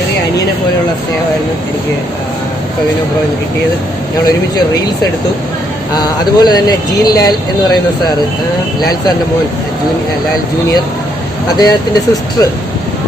ചെറിയ അനിയനെ പോലെയുള്ള സ്നേഹമായിരുന്നു എനിക്ക് ആ, ടൊവിനോ ബ്രോയിൽ കിട്ടിയത്. ഞങ്ങൾ ഒരുമിച്ച് റീൽസ് എടുത്തു. അതുപോലെ തന്നെ ജീൻ ലാൽ എന്ന് പറയുന്ന സാറ് ലാൽ സാറിന്റെ മോൻ ലാൽ ജൂനിയർ അദ്ദേഹത്തിന്റെ സിസ്റ്റർ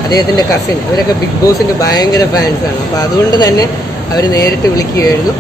അദ്ദേഹത്തിന്റെ കസിൻ അവരൊക്കെ ബിഗ് ബോസിന്റെ ഭയങ്കര ഫാൻസാണ് അപ്പോൾ അതുകൊണ്ട് തന്നെ അവർ നേരിട്ട് വിളിക്കുകയായിരുന്നു.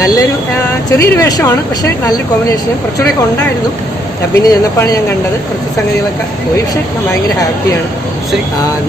നല്ലൊരു ചെറിയൊരു വേഷമാണ് പക്ഷേ നല്ലൊരു കോമ്പിനേഷൻ കുറച്ചുകൂടെയൊക്കെ ഉണ്ടായിരുന്നു. പിന്നെ ചെന്നപ്പോഴാണ് ഞാൻ കണ്ടത്. കുറച്ച് സംഗതികളൊക്കെ പോയി. പക്ഷേ ഭയങ്കര ഹാപ്പിയാണ്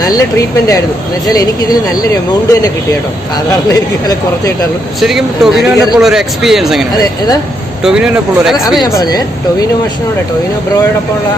നല്ല ട്രീറ്റ്മെന്റ് ആയിരുന്നു. എന്ന് വെച്ചാൽ എനിക്ക് ഇതിന് നല്ലൊരു എമൗണ്ട് തന്നെ കിട്ടി കേട്ടോ. സാധാരണ എനിക്ക് വില കുറച്ച് കിട്ടാറുള്ളൂ. ശരിക്കും ഒരു എക്സ്പീരിയൻസ് എങ്ങനെ അതെ ഏതാ? ഞാൻ പറഞ്ഞേ. ടൊവിനോ മഷനോട് ടൊവിനോ ബ്രോയോടൊപ്പമുള്ള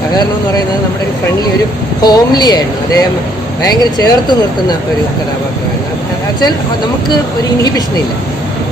സഹകരണം എന്ന് പറയുന്നത് നമ്മുടെ ഒരു ഫ്രണ്ട്ലി ഒരു ഹോംലി ആയിരുന്നു. അദ്ദേഹം ഭയങ്കര ചേർത്ത് നിർത്തുന്ന ഒരു കഥാപാത്രമായിരുന്നു. വെച്ചാൽ നമുക്ക് ഒരു ഇൻഹിബിഷൻ ഇല്ല.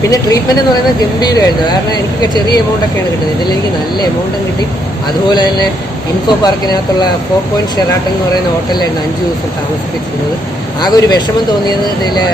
പിന്നെ ട്രീറ്റ്മെന്റ് എന്ന് പറയുന്നത് ഗംഭീരമായിരുന്നു. കാരണം എനിക്കൊക്കെ ചെറിയ എമൗണ്ട് ഒക്കെയാണ് കിട്ടുന്നത്. ഇതിൽ എനിക്ക് നല്ല എമൗണ്ടും കിട്ടി. അതുപോലെ തന്നെ ഇൻഫോ പാർക്കിനകത്തുള്ള ഫോർ പോയിന്റ് ഷെറാട്ടൻ എന്ന് പറയുന്ന ഹോട്ടലിലായിരുന്നു അഞ്ച് ദിവസം താമസിപ്പിച്ചിരുന്നത്. ആകെ ഒരു വിഷമം തോന്നിയത് ഇതിലെ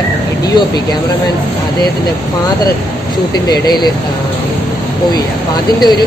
ഡി ഒ പി ക്യാമറമാൻ അദ്ദേഹത്തിന്റെ ഫാദർ ഷൂട്ടിന്റെ ഇടയിൽ പോയി. അപ്പോൾ അതിന്റെ ഒരു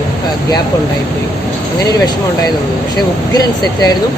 ഗ്യാപ്പ് ഉണ്ടായിപ്പോയി. അങ്ങനെ ഒരു വിഷമം ഉണ്ടായതുള്ളൂ. പക്ഷേ ഉഗ്രൻ സെറ്റായിരുന്നു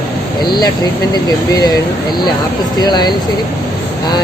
എല്ലാ ട്രീറ്റ്മെന്റും ഗംഭീരമായിരുന്നു. എല്ലാ ആർട്ടിസ്റ്റുകളായാലും ശരി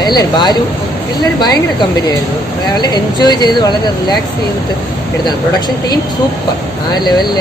എല്ലാവരും ബാലു എല്ലാവരും ഭയങ്കര കമ്പനിയായിരുന്നു വളരെ എൻജോയ് ചെയ്ത് വളരെ റിലാക്സ് ചെയ്തിട്ട് എടുത്താണ്. പ്രൊഡക്ഷൻ ടീം സൂപ്പർ ആ ലെവലിൽ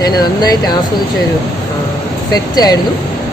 ഞാൻ നന്നായിട്ട് ആസ്വദിച്ചൊരു സെറ്റായിരുന്നു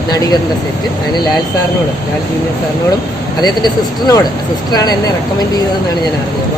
നടികറിന്റെ സെറ്റ് അതിന് ലാൽ സാറിനോട് ലാൽ ജൂനിയർ സാറിനോടും അദ്ദേഹത്തിന്റെ സിസ്റ്ററിനോട് സിസ്റ്ററാണ് എന്നെ റെക്കമെൻഡ് ചെയ്തതെന്നാണ് ഞാൻ അറിഞ്ഞത്.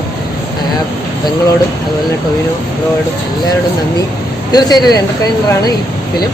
അപ്പോൾ പെങ്ങളോടും അതുപോലെ തന്നെ ടൊവിനോ ബ്രോയോടും എല്ലാവരോടും നന്ദി. തീർച്ചയായിട്ടും ഒരു എന്റർടൈനറാണ് ഈ ഫിലിം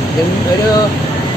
ഒരു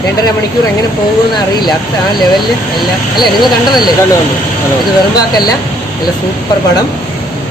രണ്ടര മണിക്കൂർ എങ്ങനെ പോകുമെന്ന് അറിയില്ല. ആ ലെവലിൽ എല്ലാം അല്ലേ നിങ്ങൾ കണ്ടതല്ലേ? കണ്ടു, കണ്ടു. കണ്ടു. ഇത് വെറും വാക്കല്ല. നല്ല സൂപ്പർ പടം.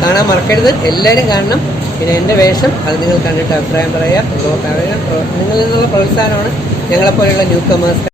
കാണാൻ മറക്കരുത്. എല്ലാവരും കാണണം. പിന്നെ എന്റെ വേഷം അത് നിങ്ങൾ കണ്ടിട്ട് അഭിപ്രായം പറയുക നിങ്ങൾ നിങ്ങളിൽ നിന്നുള്ള പ്രോത്സാഹനമാണ് ഞങ്ങളെപ്പോലെയുള്ള ന്യൂ കമേഴ്സ്